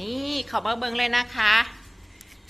นี่เขามาเบิ่งเลยนะคะ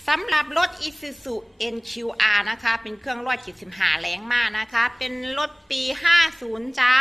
สำหรับรถ Isuzu NQR นะคะ เป็นเครื่องร้อยจิตสิบหาแรงมากนะคะ เป็นรถปี 50 จ้า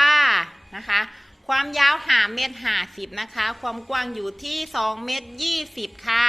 นะคะ ความยาวหาเมตรหาสิบนะคะ ความกว้างอยู่ที่2เมตร20 ค่ะ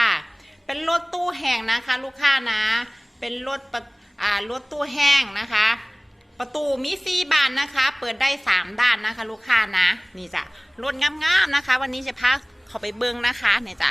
เป็นรถตู้แห้งนะคะ ลูกค้านะ เป็นรถระอ่ารถตู้แห้งนะคะ ประตูมีสี่บานนะคะ เปิดได้สามด้านนะคะ ลูกค้านะ นี่จ้ะรถงามๆนะคะ วันนี้จะพาเขาไปเบิ้งนะคะเนี่ยจ้ะ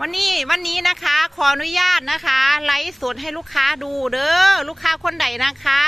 วันนี้วันนี้นะคะขออนุญาตนะคะไลฟ์สดให้ลูกค้าดูเด้อลูกค้าคนใดนะคะ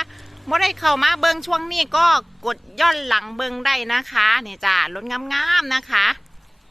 เมื่อได้เข้ามาเบิ้งช่วงนี้ก็กดย่อนหลังเบิ้งได้นะคะเนี่ยจ้ะรถงามๆนะคะ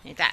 นี่จ้ะ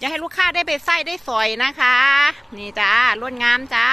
จะให้ลูกค้าได้ไปใส่ได้สอยนะคะ นี่จ้ารถงามจ้า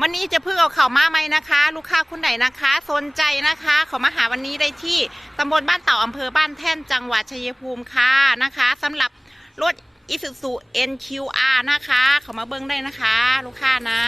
วันนี้จะเพิ่งเอาเข่ามาไหมนะคะ ลูกค้าคนไหนนะคะสนใจนะคะเขามาหาวันนี้ได้ที่ตำบลบ้านเต่าอำเภอบ้านแท่นจังหวัดชัยภูมิค่ะนะคะสำหรับรถ Isuzu NQR นะคะ เขามาเบิ้งได้นะคะ ลูกค้านะ